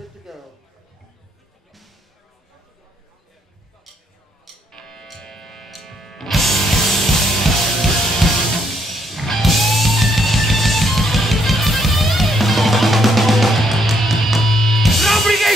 good to go.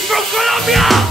From Colombia!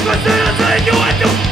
I'm gonna say I you I do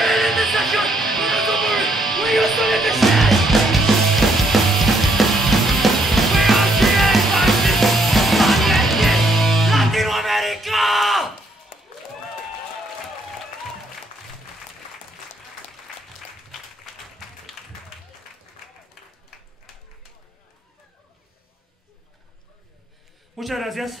Muchas gracias.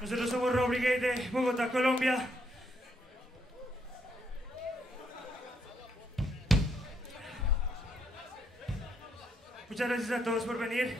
Nosotros somos Rob Brigade de Bogotá, Colombia. Muchas gracias a todos por venir.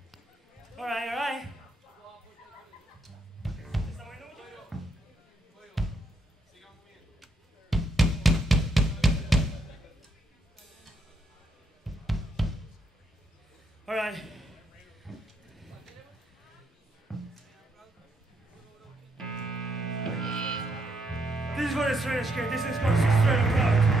Is what a straight skate. This is called straight apart.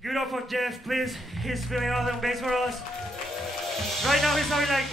It up for Jeff, please. He's feeling on bass for us. Right now, he's having like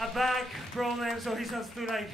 a back problem, so he has to like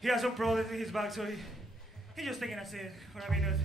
he has some problems in his back, so he he's just taking a seat for a minute.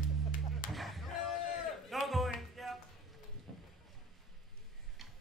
Don't go in, yeah.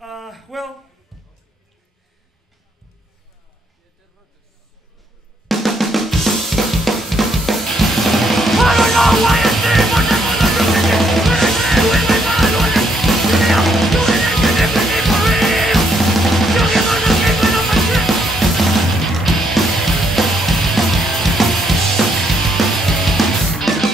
Uh, well.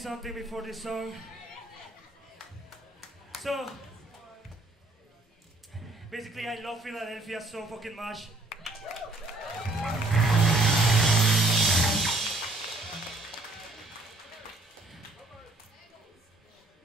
Something before this song. So, basically, I love Philadelphia so fucking much.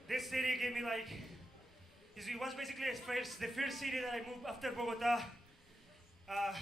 This city gave me like, it was basically the first, the first city that I moved after Bogota. Uh,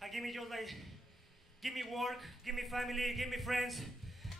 and give me just like, give me work, give me family, give me friends.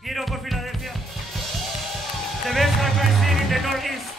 Get up for Philadelphia. The best hardcore city in the Northeast.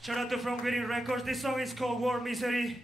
Shout out to From Green Records. This song is called War Misery.